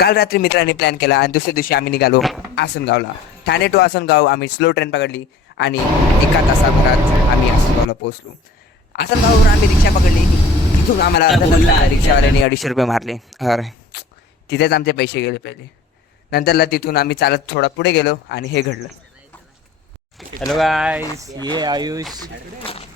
काल रात्री मित्रांनी प्लॅन केला आणि दुसऱ्या दिवशी आम्ही निघालो आसनगावला. ठाणे टू आसनगाव आम्ही स्लो ट्रेन पकडली आणि एका तासाभरात आम्ही आसनगावला पोहोचलो. आसनगाववर आम्ही रिक्षा पकडली. तिथून आम्हाला रिक्षावाल्याने अडीचशे रुपये मारले. अरे तिथेच आमचे पैसे गेले पहिले. नंतरला तिथून आम्ही चालत थोडा पुढे गेलो आणि हे घडलं. हॅलो गाइस ये आयुष.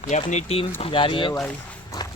ये अपनी टीम जा रही है. भाई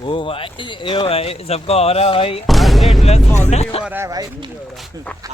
ओ भाई ए भाई सबका हो रहा है भाई? हंड्रेड प्लस ऑलरेडी हो रहा है भाई।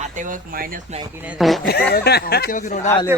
आते वक्त मायनस नाईन्टी आते वक्त रोना वाले।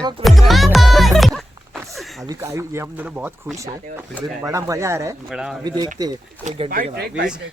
अभी अभी ये हम दोनों बहुत खुश हैं। बड़ा मज़ा आ रहा है। बड़ा अभी देखते हैं एक घंटे के बाद।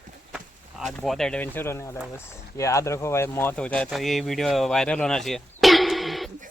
आज बहुत एडवेंचर होने वाला है बस। ये याद रखो भाई मौत हो जाए तो ये वीडियो वायरल होना चाहिए।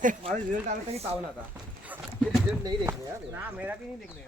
हमारा रिज़ल्ट आला तरी पाहू नका रिज़ल्ट नहीं देखने यार। ना मेरा भी नहीं देखने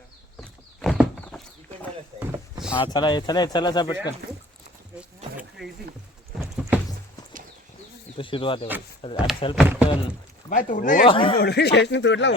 हाँ चला ये चला ये चला सा पटकन. तो शुरुआत है भाई चल आज चल पटकन. भाई तोडला यशने तोडला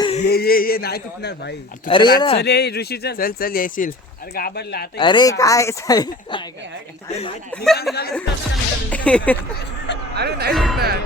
ये ये ये नाही तुटणार भाई. अरे चल. चल ये चल येशील. अरे घाबरला आता अरे काय साहेब अरे नाही तुटणार.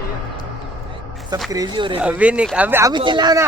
सब क्रेजी हो रहे हैं अभी निक अभी अभी चिल्लाओ ना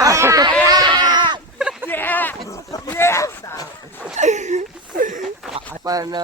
आपण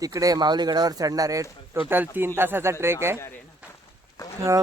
तिकडे माऊली गडावर चढणार आहे टोटल तीन तासाचा ट्रेक आहे.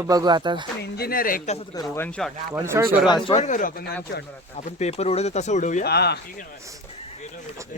बघू आता. इंजिनियर एक तासात करू. वन शॉट वन शॉट करू आज पण करू आपण वन शॉट आपण पेपर उडवतो तसं उडवूया.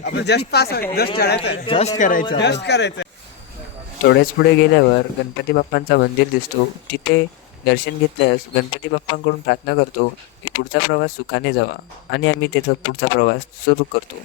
आपण जस्ट पास जस्ट चढायचं जस्ट करायचं जस्ट करायचं थोडेच पुढे गेल्यावर गणपती बाप्पांचा मंदिर दिसतो. तिथे दर्शन घेतल्यास गणपती बाप्पांकडून प्रार्थना करतो की पुढचा प्रवास सुखाने जावा आणि आम्ही तिथं पुढचा प्रवास सुरू करतो.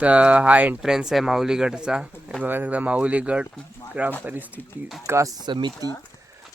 तर हा एंट्रन्स आहे माऊलीगडचा. हे बघा सगळं माऊलीगड ग्राम परिस्थिती विकास समिती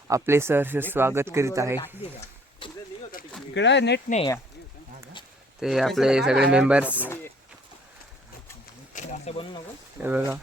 आपले सहर्ष स्वागत करीत आहे. इकडे नेट नाही आहे. ते आपले सगळे मेंबर्स हे बघा.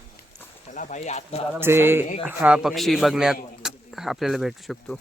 ते हा पक्षी बघण्यात आपल्याला भेटू शकतो.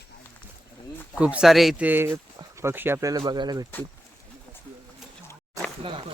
खूप सारे इथे पक्षी आपल्याला बघायला भेटतील.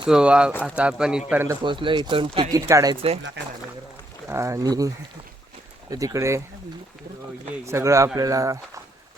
सो आता आपण इथपर्यंत पोहोचलो. इथून तिकीट काढायचंय. आणि तिकडे सगळं आपल्याला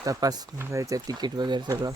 तपास करायचं तिकीट वगैरे सगळं.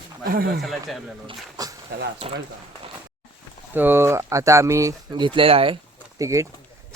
तो आता आम्ही घेतलेलं आहे तिकीट.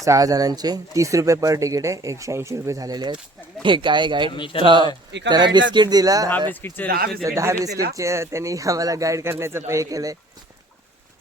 सहा जणांचे. तीस रुपये पर तिकीट आहे. एकशे ऐंशी रुपये झालेले आहेत. हे काय गाईड त्याला बिस्किट दिला. दहा बिस्किटचे त्यांनी आम्हाला गाईड करण्याचं पे केलंय.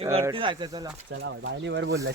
जायचं वर बोललाय.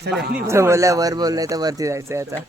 बोलला वर बोललाय. तर वरती जायचंय आता.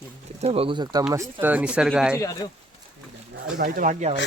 तिथं बघू शकता मस्त निसर्ग आहे. अरे भाई तो भाग गया भाई.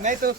नाही तो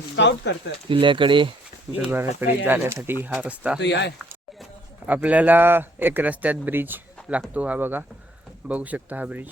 स्काउट करत किल्ल्याकडे दरबाराकडे जाण्यासाठी हा रस्ता. आपल्याला एक रस्त्यात ब्रिज लागतो हा बघा. बघू शकता हा ब्रिज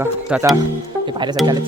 बघा. तर आता हे पायऱ्यासाठी आले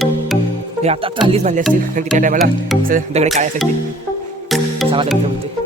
हे आता आता हल्लीच बांधले असतील. कारण की त्या टायमाला दगडे काय असतील सहा वाजता होते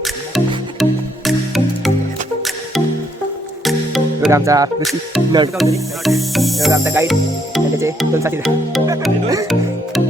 आमचा ऋषी नट आमचा गाईड आणि त्याचे दोन साथीदार.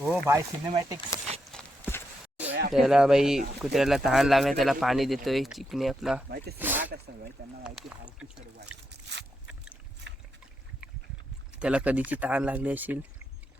हो भाई सिनेमॅटिक त्याला बाई कुत्र्याला तहान लागले त्याला पाणी देतोय चिकने आपला. भाई भाई. त्याला कधीची तहान लागली असेल?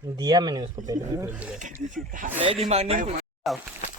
दिया मैंने उसको पहले। डिमांडिंग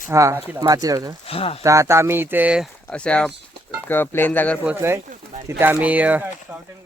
हा माती लावतो. तर आता आम्ही इथे अशा प्लेन जागेवर पोहोचलोय. तिथे आम्ही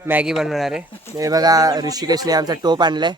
मॅगी बनवणार आहे. हे बघा ऋषिकेशने आमचा टोप आणलाय.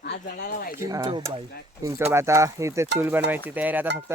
चिंचोब आता इथे चूल बनवायची तयारी आता फक्त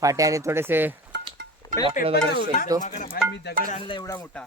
फाटे आणि थोडेसे एवढा. मोठा.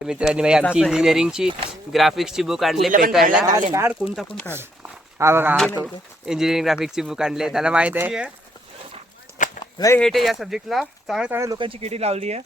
मित्रांनी भाई आमची इंजिनिअरिंगची ग्राफिक्सची बुक आणले पेटायला कोणता पण काढ. हा बघा हा तो इंजिनिअरिंग ग्राफिक्सची बुक आणले त्याला माहीत आहे. लय हेट आहे या सब्जेक्टला चांगल्या चांगल्या लोकांची किटी लावली आहे.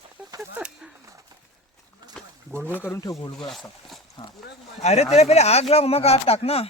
गोल गोल करून ठेव गोल गोल असं अरे ते पहिले आग लाव मग आग टाक ना.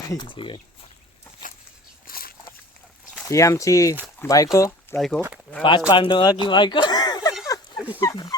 ठीक आहे. ही आमची बायको. ऐको पाच पांडव की बायको?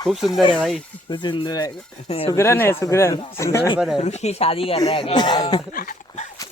खूप सुंदर आहे भाई. खूप सुंदर आहे. सुगरण आहे सुगरण. पण आहे. शादी कर रहा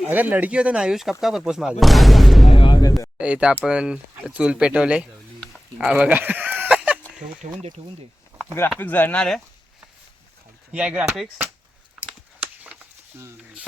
अगर लड़की हो तो ना आयुष कब का प्रपोज मार इथं आपण चूल पेटवले. हा बघा. ठेवून दे ठेवून दे. ग्राफिक्स जळणार आहे. आहे ग्राफिक्स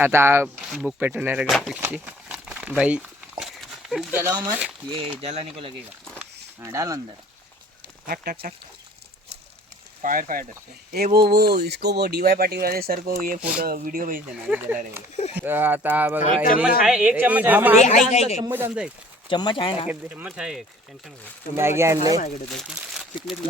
आता बुक पेटवणार आहे ग्राफिक्सची भाई बुक जलाओ मत. ये जलाने को लगेगा. हाँ डाल अंदर. टाक टाक टाक फायर फायर ए वो वो इसको वो डीवाई पाटिल वाले सर को ये फोटो वीडियो भेज देना ये जला रहे आता बघा एक चम्मच आहे एक चम्मच आहे ए, ऐक, ऐक, ऐक. चम्मच एक चम्मच आहे ना? चम्मच आहे एक. टेन्शन घेऊ मॅगी आणले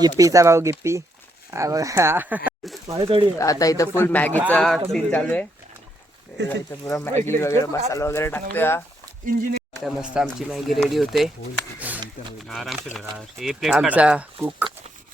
गिप्पीचा भाऊ गिप्पी हा बघा. आता इथं फुल मॅगीचा सीन चालू आहे इथं पुरा मॅगी वगैरे मसाला वगैरे टाकतोय हा. तर मस्त आमची मॅगी रेडी होते. आमचा कुक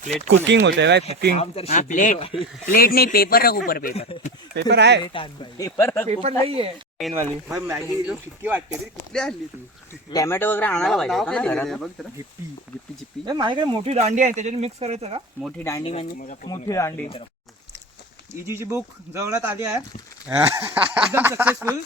प्लेट कुकिंग होते भाई कुकिंग प्लेट प्लेट नहीं पेपर रख ऊपर पेपर पेपर आहे. पेपर पेपर नाही आहे मेन वाली. मॅगी किती वाटते रे. कुठली आणली तू? टॅमॅटो वगैरे आणायला पाहिजे गिप्पी गिप्पी जिप्पी माझ्याकडे मोठी दांडी आहे त्याच्यात मिक्स करायचं का? मोठी दांडी म्हणजे? मोठी दांडी. इजीची बुक जवळात आली आहे. एकदम सक्सेसफुल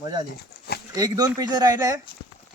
मजा आली. एक दोन पेज राहिले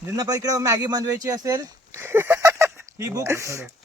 ज्यांना पण इकडे मॅगी बनवायची असेल ही बुक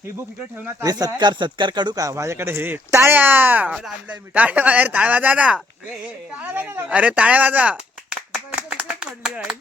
ही बुक इकडे ठेवण्यात आली आहे. सत्कार काढू का? माझ्याकडे हे टाळ्या! आणलंय मी. टाळ्या अरे टाळ्या वाजा ना! अरे टाळ्या वाजा! इकडेच पडली राहील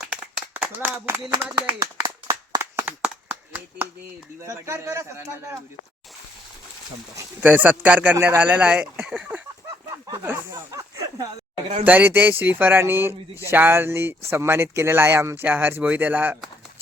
तुला बुक गेली माझी आहे ये ते- ते DY पाटील सत्कार करा सरांना सत्कार करा. व्हिडिओ तर सत्कार करण्यात आलेला आहे. तरी ते श्रीफरांनी शाळांनी शाळनी सन्मानित केलेला आहे आमच्या हर्ष भोईतेला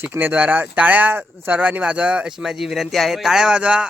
चिकनेद्वारा टाळ्या सर्वांनी वाजवा अशी माझी विनंती आहे. टाळ्या वाजवा.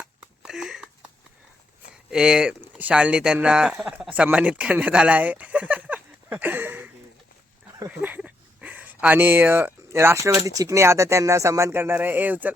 ए शाळनी त्यांना सन्मानित करण्यात आला आहे. आणि राष्ट्रपती चिकणे आता त्यांना सन्मान करणार आहे. ए उचल.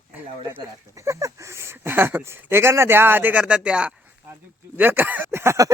ते करणार ना त्या ते करतात त्या. जुक.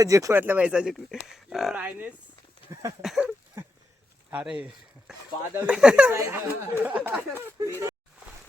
जुक. म्हटलं पैसा जुक अरे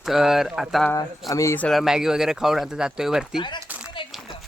तर आता आम्ही सगळं मॅगी वगैरे खाऊन आता जातोय वरती.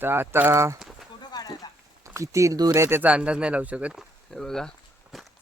तर आता किती दूर आहे त्याचा अंदाज नाही लावू शकत. हे बघा.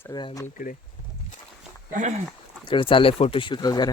सगळं आम्ही इकडे. इकडे चाललंय फोटोशूट वगैरे.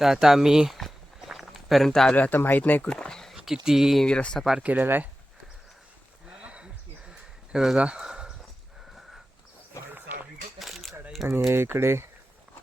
तर आता आम्ही पर्यंत आलो आता माहीत नाही कुठ किती रस्ता पार केलेला आहे. हे बघा. आणि हे इकडे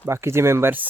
बाकीचे मेंबर्स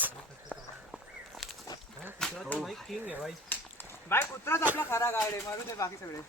बाय कुत्राच आपला खरा गाड आहे. मारून दे बाकी सगळे.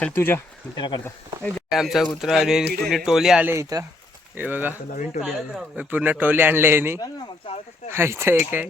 चल तुझ्या आमचा कुत्रा आणि टोले आले इथं. हे बघा. नवीन टोली आली. पूर्ण टोले आणले यांनी. हा इथं एक आहे.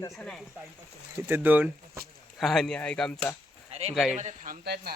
इथे दोन. हा आणि हा एक आमचा गाईड थांबतायत ना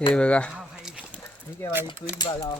हे बघा. ठीक आहे भाई तू बघा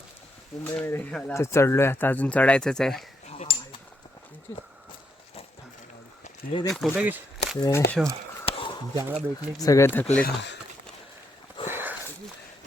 मुंबई चढलोय आता अजून चढायचंच आहे. फोटो भेटले सगळे थकले.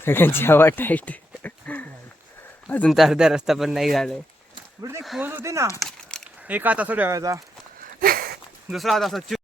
सगळ्यांची हवा टाईट अजून तर अर्धा रस्ता पण नाही झालाय. बरं ते पोज होती ना. एक हात असं ठेवायचा. दुसरा हात असा चु-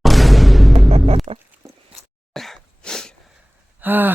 हा.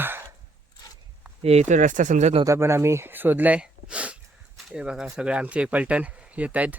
हे इथं रस्ता समजत नव्हता पण आम्ही शोधलाय. हे बघा सगळे आमचे पलटण येत आहेत.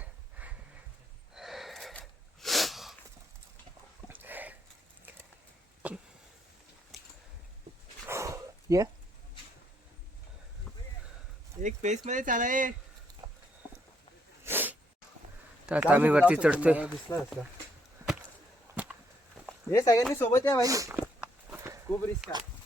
ये. एक पेस मध्ये चालाय. तर आता आम्ही वरती चढतोय. हे सगळ्यांनी सोबत या भाई. खूप रिस्क आहे.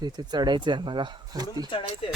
तिथे चढायचं आहे चढायचे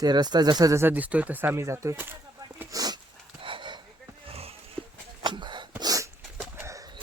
ते रस्ता जसा जसा दिसतोय तसा आम्ही जातोय.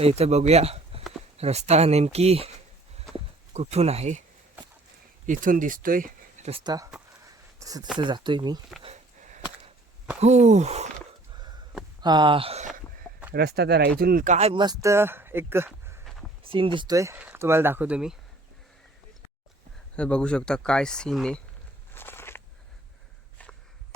इथं बघूया रस्ता नेमकी कुठून आहे. इथून दिसतोय रस्ता. तसं तसं जातोय मी. हो. हा. रस्ता तर आहे इथून काय मस्त एक सीन दिसतोय. तुम्हाला दाखवतो मी. बघू शकता काय सीन आहे.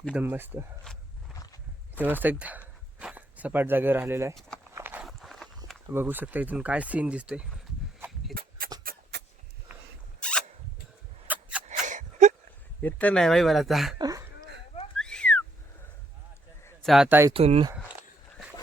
एकदम मस्त. ते मस्त एक सपाट जागेवर आलेला आहे. बघू शकता इथून काय सीन दिसतोय. येत तर नाही भाई मला आता. चा आता इथून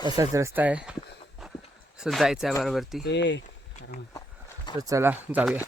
असाच रस्ता आहे. असं जायचं आहे बरोबरती तर चला जाऊया.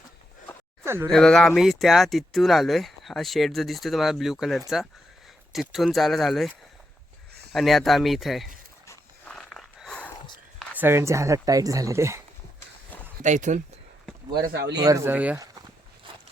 हे बघा आम्ही त्या तिथून आलोय. हा शेड जो दिसतो तुम्हाला ब्ल्यू कलरचा. तिथून चालत आलोय. आणि आता आम्ही इथे आहे. सगळ्यांचे हालत टाईट झालेले. आता इथून वर सावली वर जाऊया.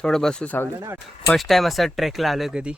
थोडं बसू सावली. फर्स्ट टाइम असं ट्रेकला आलोय कधी.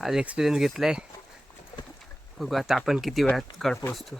आज एक्सपिरियन्स घेतलाय. बघू आता आपण किती वेळात कड पोचतो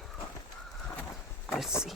Let's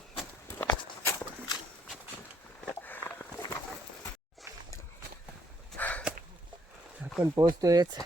आपण पोचतोयच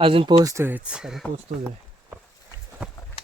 अजून पोचतोयच पोचतो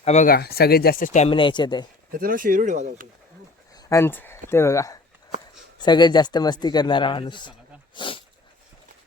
हा बघा सगळ्यात जास्त स्टॅमिना याच्यात आहे. त्याचं नाव शेरू ठेवा जाऊ आणि ते बघा सगळ्यात जास्त मस्ती करणारा माणूस.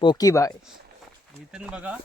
पोकी बाय. इथून बघा.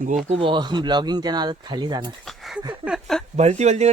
गोकू ब्लॉगिंगच्या नादात खाली जाणार. भलती भलती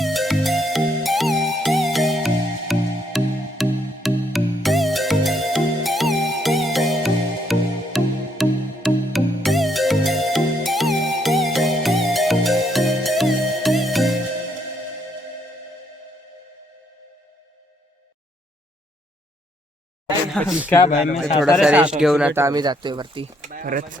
थोडासा रेस्ट घेऊन आता आम्ही जातोय वरती. परत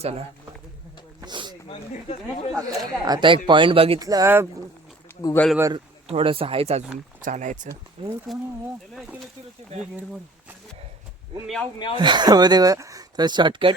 चला. आता एक पॉइंट बघितला. गुगलवर थोडस आहेच अजून चालायचं. शॉर्टकट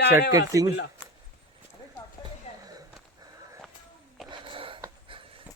शॉर्टकट किंग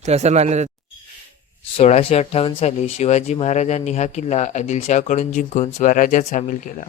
तसं मानलं सोळाशे अठ्ठावन्न साली शिवाजी महाराजांनी हा किल्ला आदिलशहाकडून जिंकून स्वराज्यात सामील केला.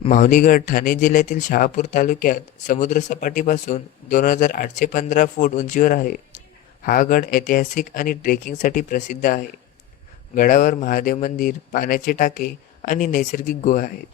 माहुलीगड ठाणे जिल्ह्यातील शहापूर तालुक्यात समुद्रसपाटीपासून दोन हजार आठशे पंधरा फूट उंचीवर आहे. हा गड ऐतिहासिक आणि ट्रेकिंगसाठी प्रसिद्ध आहे. गडावर महादेव मंदिर पाण्याचे टाके आणि नैसर्गिक गुहा आहेत.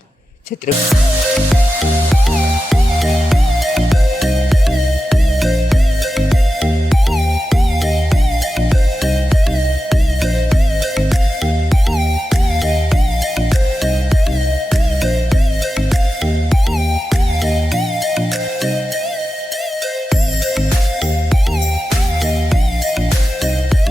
छत्रपती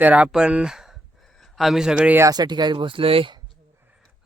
तर आपण आम्ही सगळे या अशा ठिकाणी बसलोय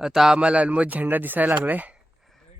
आता आम्हाला ऑलमोस्ट झेंडा दिसायला लागलाय.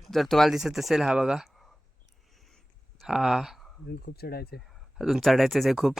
जर तुम्हाला दिसत असेल हा बघा. हा. खूप चढायचं अजून चढायचंच आहे खूप.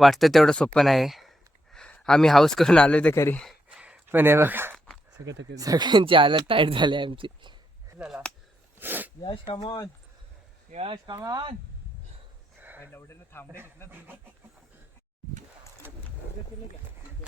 वाटतं तेवढं सोपं नाही. आम्ही हाऊस करून आलो ते खरी. पण हे बघा. सगळं सगळ्यांची हालत टाईट झाली आहे आमची. यश कमॉन यश कमॉन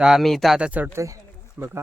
तर आम्ही इथं आता चढतोय. बघा.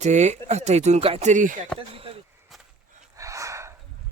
ते आता इथून काहीतरी.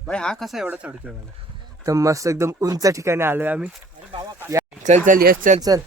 भाई हा कसा एवढा चढतोय मला? तर मस्त एकदम उंच ठिकाणी आलोय आम्ही. चल चल यस चल चल.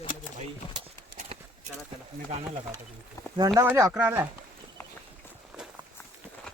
झंडा माझे अकरा आलाय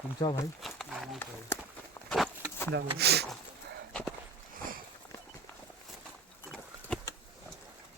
तुमचा भाई.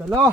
चलो.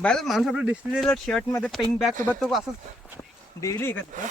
बाय द माणूस आपलं डिस्प्लेला शर्ट मध्ये पिंक बॅग सोबत तो असं डेली का तिथं?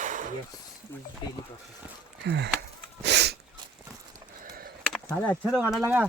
साले अच्छा तो गाना लगा।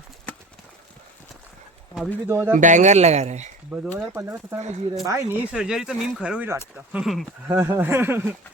अभी भी दो हज़ार बँगर लगा रे दो हज़ार पंधरा सतरा में जी रहे भाई नी सर्जरीचं मीम खरं होईल वाटतं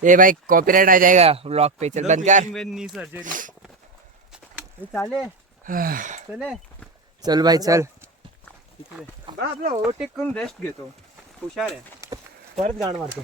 ए भाई कॉपीराइट आ जाएगा ब्लॉग पे चल बंद कर। नी सर्जरी चाले चले। चल भाई चल बरं आपलं ओव्हरटेक करून रेस्ट घेतो. हुशार आहे. परत गाण मारतो.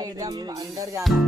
एकदम अंदर जाना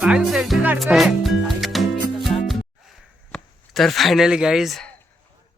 काय सेल्फी काढतोय? तर फायनली गाईज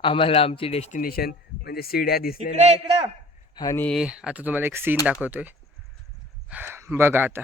आम्हाला आमची डेस्टिनेशन म्हणजे सीड्या इकडे आणि आता तुम्हाला एक सीन दाखवतोय. बघा आता.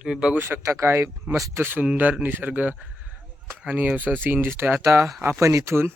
तुम्ही बघू शकता काय मस्त सुंदर निसर्ग आणि असं सीन दिसतोय. आता आपण इथून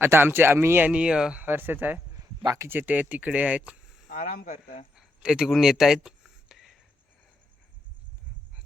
आता आमचे आम्ही आणि हर्षच आहे. बाकीचे ते तिकडे आहेत. आराम करताय. ते तिकडून येत आहेत.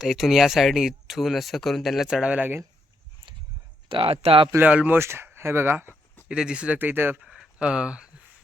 तर इथून या साईडने इथून असं करून त्यांना चढावं लागेल. तर आता आपलं ऑलमोस्ट हे बघा इथे दिसू शकतं इथं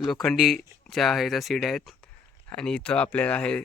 लोखंडीच्या आहेत त्या सीड्या आहेत. आणि इथं आपल्याला आहे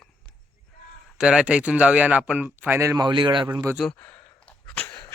तर आता इथून जाऊया आणि आपण फायनल माऊलीगड आपण पोचू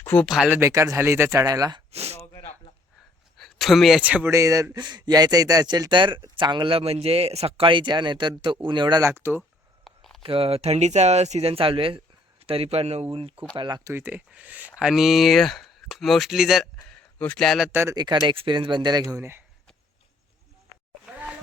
खूप हालत बेकार झाली इथं चढायला. तुम्ही याच्यापुढे जर यायचं इथं असेल तर चांगलं म्हणजे सकाळीच्या नाहीतर तो ऊन एवढा लागतो. थंडीचा सीझन चालू आहे तरी पण ऊन खूप लागतो इथे. आणि मोस्टली जर मोस्टली आला तर एखादा एक्सपिरियन्स बंद्याला घेऊन या.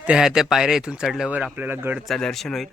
ते ह्या त्या पायऱ्या इथून चढल्यावर आपल्याला गडचं दर्शन होईल.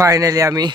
फायनली आम्ही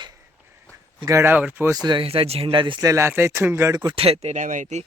गडावर पोचलो याचा झेंडा दिसलेला. आता इथून गड कुठे आहे ते नाही माहिती.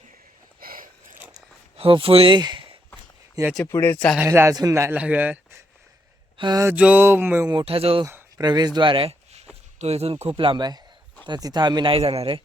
होपफुली याच्यापुढे चालायला अजून नाही लागत हा, जो मोठा जो प्रवेशद्वार आहे तो इथून खूप लांब आहे. तर तिथं आम्ही नाही जाणार आहे.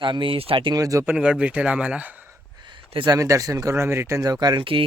तर आम्ही स्टार्टिंगला जो पण गड भेटेल आम्हाला त्याचं आम्ही दर्शन करून आम्ही रिटर्न जाऊ. कारण की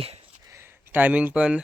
टायमिंग पण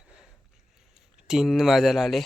तीन वाजायला आले.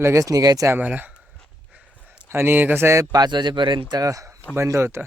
लगेच निघायचं आहे आम्हाला. आणि कसं आहे पाच वाजेपर्यंत बंद होतं.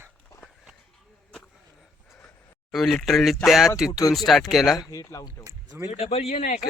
मी लिटरली त्या तिथून स्टार्ट केला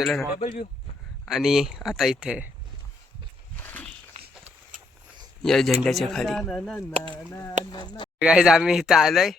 ना आणि आता इथे. या झेंड्याच्या खाली. गाईज आम्ही इथं आलोय.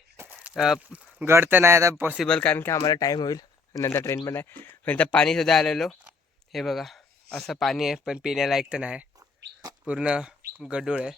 गड तर नाही आता पॉसिबल कारण की आम्हाला टाईम होईल. नंतर ट्रेन पण आहे. पण इथं पाणी सुद्धा आलेलो. हे बघा. असं पाणी आहे पण पिण्यालायक तर नाही. पूर्ण गडूळ आहे.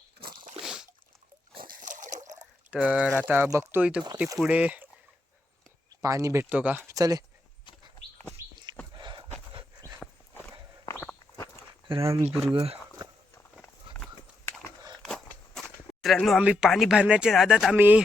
तर आता बघतो इथं कुठे पुढे पाणी भेटतो का? चले रामदुर्ग. मित्रांनो आम्ही पाणी भरण्याच्या नादात आम्ही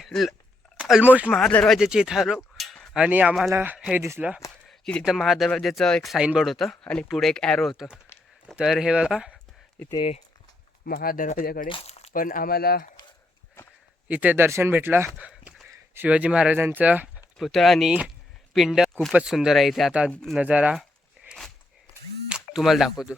ऑलमोस्ट महादरवाज्याच्या इथं आलो. आणि आम्हाला हे दिसलं. की तिथं महादरवाज्याचं एक साईनबोर्ड होतं आणि पुढे एक ॲरो होतं. तर हे बघा इथे महादरवाज्याकडे पण आम्हाला इथे दर्शन भेटलं. शिवाजी महाराजांचं पुतळा आणि पिंड खूपच सुंदर आहे इथे. आता नजारा तुम्हाला दाखवतो.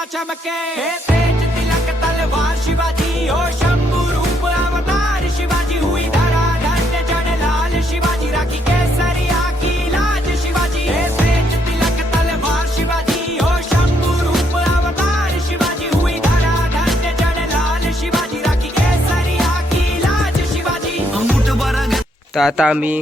शिवा चमके. हे तेज तिलक तलवार शिवाजी ओ शंभू रूप अवतार शिवाजी हुई धरा धन्य जन लाल शिवाजी राखी केसरिया की लाज शिवाजी. हे तेज तिलक तलवार शिवाजी ओ शंभू रूप अवतार शिवाजी हुई धरा धन्य जन लाल शिवाजी राखी केसरिया की लाज शिवाजी. तर आता आम्ही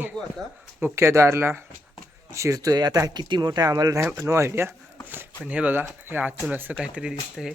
मुख्य द्वारला शिरतोय. आता हा किती मोठा आहे आम्हाला नाही नो आयडिया पण हे बघा हे आतून असं काहीतरी दिसतं हे.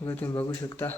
बघा तुम्ही बघू शकता.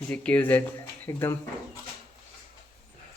जे केव्ज आहेत एकदम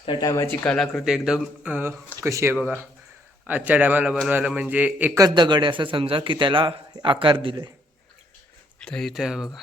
त्या टायमाची कलाकृती एकदम कशी आहे बघा. आजच्या टायमाला बनवायला म्हणजे एकच दगड आहे असं समजा की त्याला आकार दिलाय. तर इथे आहे बघा.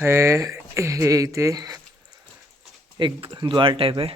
हे हे इथे एक द्वार टाईप आहे.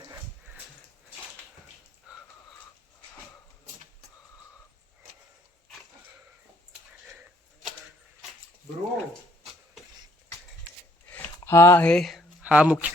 हा आहे हा मुख्य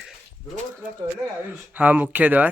ब्रो तुला कळलं आयुष? हा मुख्य द्वार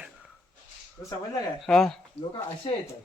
तो समजला काय? हा. लोक असे येतात.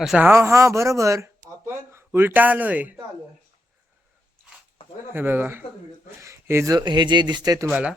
असं हा हा बरोबर. आपण उलटा आलोय. हे बघा. हे जो हे जे दिसतंय तुम्हाला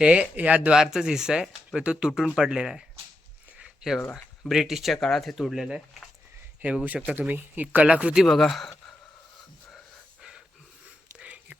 हे या द्वारचाच हिस्सा आहे पण तो तुटून पडलेला आहे. हे बघा ब्रिटिशच्या काळात हे तोडलेलं आहे. हे बघू शकता तुम्ही. ही कलाकृती बघा.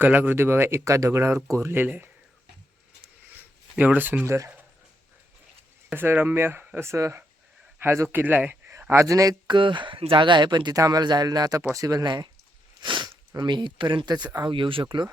कलाकृती बघा एका दगडावर कोरलेलं आहे. एवढं सुंदर. असं रम्य असं हा जो किल्ला आहे अजून एक जागा आहे पण तिथं आम्हाला जायला आता पॉसिबल नाही. मी इथपर्यंतच आव येऊ शकलो.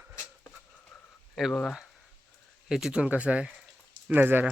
हे बघा. हे तिथून कसं आहे? नजारा.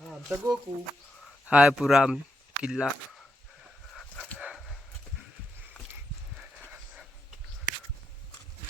हा आमचा गोकू हा आहे पुरा किल्ला.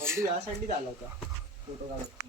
बंधू या साईडनीच आला होता. फोटो काढत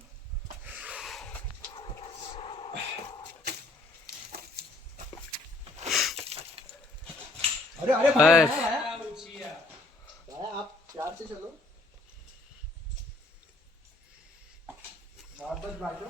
अरे अरे भाई. भाई, आप प्यार से चलो. मोहब्बत बांटो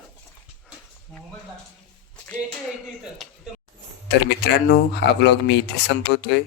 तर मित्रांनो हा ब्लॉग मी इथे संपवतोय.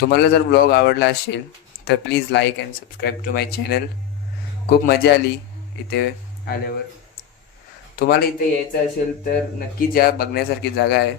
तुम्हाला जर ब्लॉग आवडला असेल तर please like and subscribe to my channel खूप मजा आली इथे आल्यावर. तुम्हाला इथे यायचं असेल तर नक्कीच या बघण्यासारखी जागा आहे.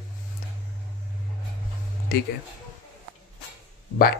ठीक आहे. बाय